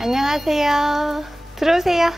안녕하세요. 들어오세요.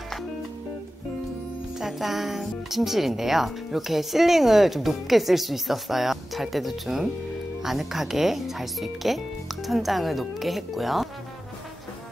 짜잔. 침실인데요. 이렇게 ceiling을 좀 높게 쓸 수 있었어요. 잘 때도 좀 아늑하게 잘 수 있게 천장을 높게 했고요.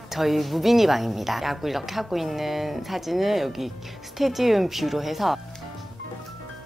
저희 무빈이 방입니다. 야구 이렇게 하고 있는 사진을 여기 stadium view로 해서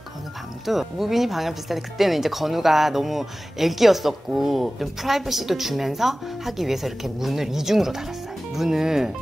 건우 방도 무빈이 방이랑 비슷한데 그때는 이제 건우가 너무 애기였었고 좀 프라이버시도 주면서 하기 위해서 이렇게 문을 이중으로 달았어요. 문을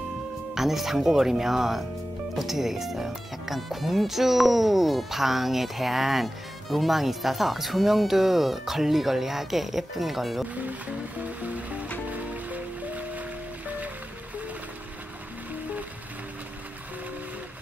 안에서 잠궈버리면 어떻게 되겠어요? 약간 공주 방에 대한 로망이 있어서 그 조명도 걸리걸리하게 예쁜 걸로